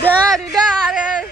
Daddy, daddy.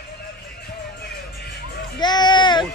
Yeah.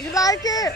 You like it?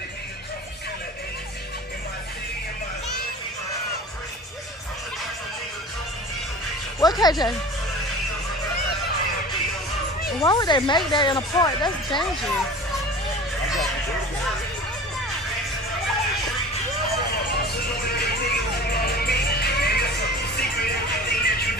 What KJ? Why would they make that in a park? That's dangerous.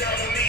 Leo.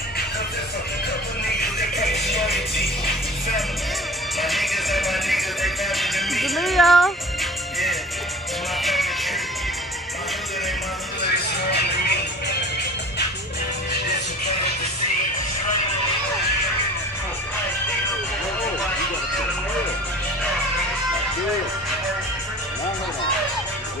You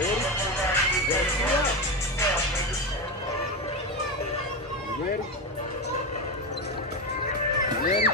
ready? Ready?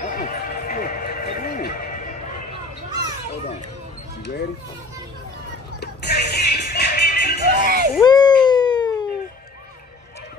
Uh-uh. Hold on. You ready? Woo!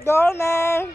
Go, man.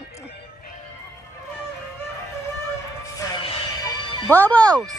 Bubbles.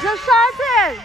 Just Shantae.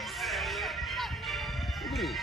Look at this.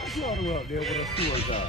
What's the order up there with a two on top?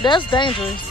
That's dangerous.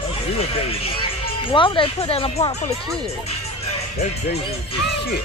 That's real dangerous. Why would they put that in a park full of kids? That's dangerous as shit.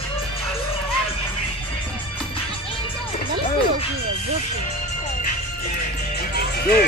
Go,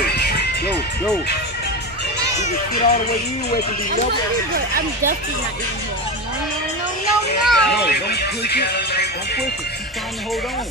go, go. You can sit all the way in where can be level. I'm definitely not eating here. No, don't push it. Don't push it. Keep trying to hold on.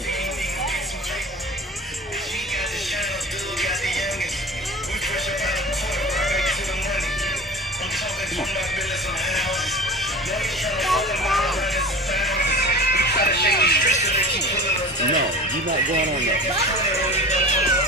No, you're not going on that.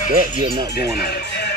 That you're not going on.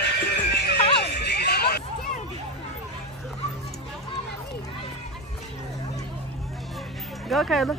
Go, Kayla.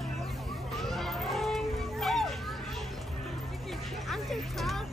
I'm too tall.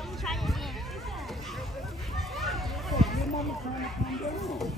I'm trying again. Your mama trying to come down.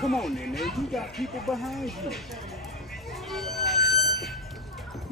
Come on, Nene. You got people behind you.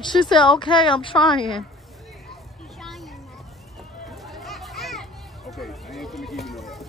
She said, okay, I'm trying. You're trying Okay, I ain't gonna give you no help.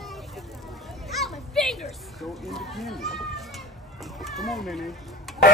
Oh, my fingers. So independent. Come on, Nene. No,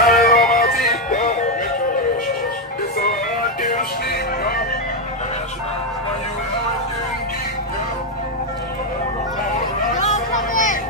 come back.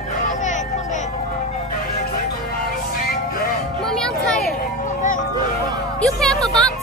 Come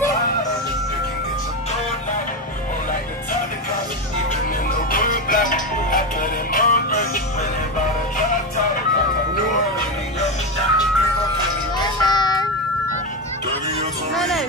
You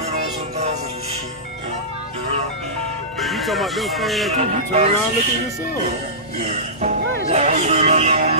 talking about them saying that too? You turn around, look at yourself.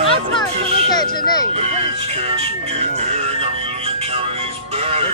I'm trying to look at Jhanee.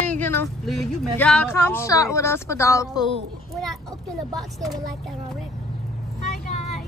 Ain't get no- you messed Y'all them up come shop already. with us for dog food. When I opened the box, they were like that already. Hi, guys.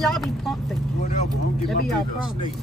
Y'all be pumping. Whatever, I'm That getting my be our big a snake.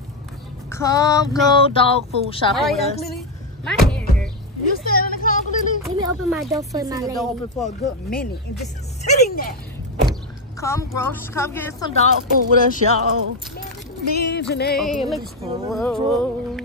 Come go dog food shopping with us. My hair hurt. You stand in the car, Lily? Let me open my door for my Sit the lady. door open for a good minute and just sitting there. Come grocery, come get some dog food with us, y'all. Me and Jhanee, let's roll.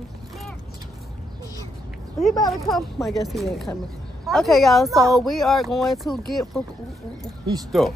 He better come. I guess he ain't coming. Okay, y'all. So we are going to get. He's stuck.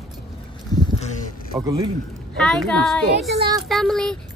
Uncle Lily. Hi Uncle guys.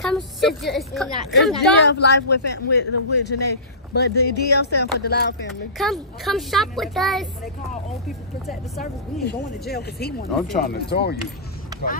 Hey Lily's stuck. Jaleel family. Come not It's come DF life with with with Jhanee, but the DF stand for the Loud family. Come come shop with us. They call old people protect the service. We ain't going to jail because he wanted I'm trying to tell you.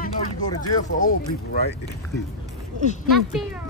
You know you go to jail for old people, right? Not fair.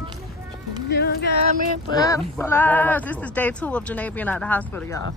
You got me Look, he's about to fall out butterflies. This is day two of Jhanee being out the hospital, y'all.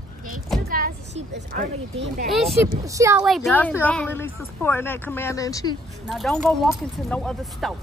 Two guys, she is already being bad. And she she always Y'all being see Uncle bad. Lily supporting that commander in chief. Now don't go walk into no other store.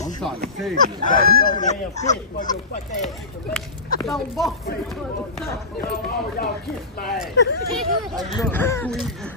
I'm trying to tell you. Don't walk.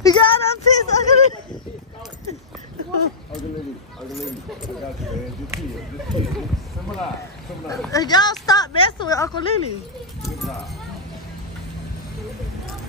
You got them pissed, Uncle Lily. Uncle Lily, Uncle Lily, I got you, man. Just chill, just chill. Symbolize, symbolize, Uh, Y'all stop messing with Uncle Lily. Symbolize.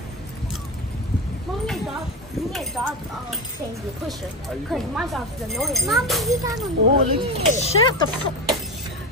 Mom, your dog, you get dog um, thing you push her. Because my dog's annoying. Mommy, you got a Oh, look- shut the fuck.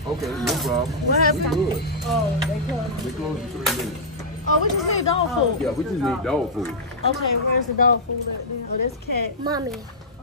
Okay, no problem. What We happened? good. Oh, they closed. They closed in three minutes. Oh, we just need dog food. Yeah, we just need dog food. Okay, where's the dog food at? Oh, that's cat. Mommy,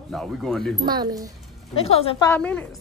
No, we going this way. mommy, They close in five minutes.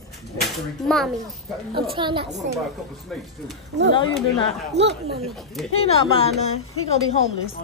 mommy. I'm trying not to want say buy a that. couple snakes too. No, you do not. Look, mommy. He not buying none. He gonna be homeless.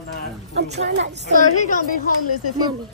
I'm trying not to say Sir, he gonna be homeless if he Mommy,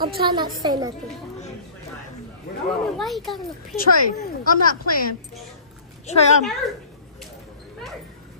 I'm trying not to say nothing. Mommy, why he got on the pink Trey, room? I'm not playing. Trey, I'm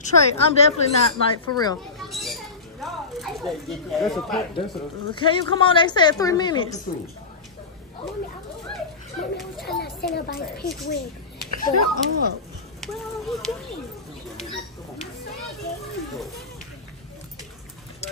Trey, I'm definitely not like for real. That's a that's a Can you come on? They said three minutes. Mommy, I was, mommy, I was trying not to say nobody's pink wig. Shut up. What are he doing?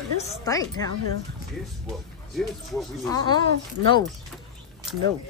This stink down here. This what this what we need. Uh uh No. No.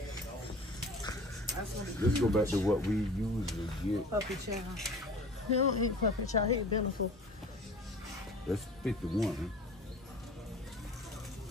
Let's go back to what we usually get. Puppy chow. He don't eat puppy chow. He eat. That's fifty one.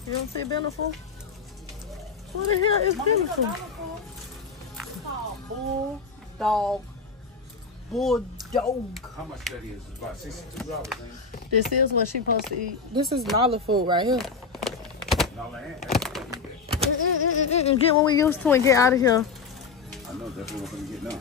You don't see beneful? What the hell is beneful? Bull dog. Bulldog. How much that is? About sixty two dollars, ain't This is what she supposed to eat. This is Nala food right here. it? No, man. Mm-mm-mm-mm. Get what we used to and get out of here. I know that's what we're gonna get now.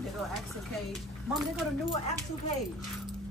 They go Axel cage. Mom, they got a newer Axel cage.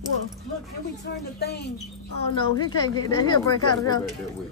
What? Look, can we turn the thing? Oh no, he can't get that. He'll oh, break out of go here.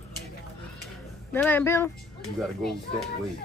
Back that ain't beneful. You gotta go that way.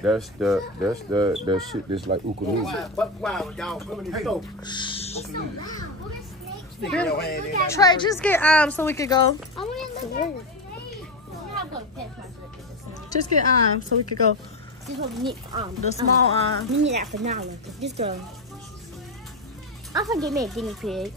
That's the that's the the shit that's like ukulele. Trey, just get arms so we can go. I want to look I'm going to pet my foot. Just get arms so we can go. This is what we need um, The small arm. We need that for Nala. 'cause This girl. I'm gonna get me a guinea pig.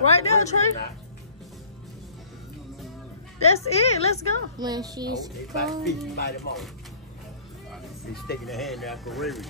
Right there, Trey. That's it. Let's go. When she's gone. He's sticking a hand out for Riri.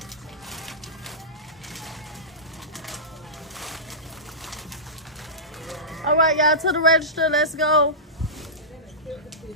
All right, y'all, to the register. Let's go.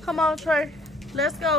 Come on, Trey. Let's go.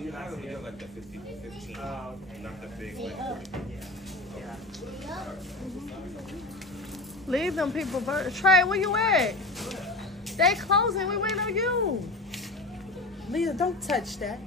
You have to get like the 50 15, not the big like 40. Leave them people. First. Trey, where you at? They closing. We waiting on you. Leah, don't touch that.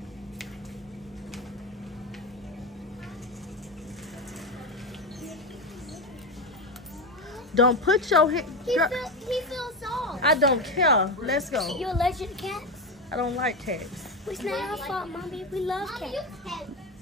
Don't put your hand. He, feel, he feels soft. I don't care. Let's go. You allergic to cats? I don't like cats. It's not our fault, Mommy. We love cats.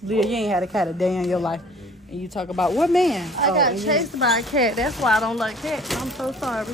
Leah, you ain't had a cat a day in your life. And you talk about what man? I Oh, got and you- chased by a cat. That's why I don't like cats. I'm so sorry.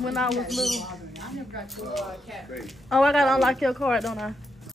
When I was little. Oh, I gotta unlock your card, don't I?